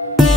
you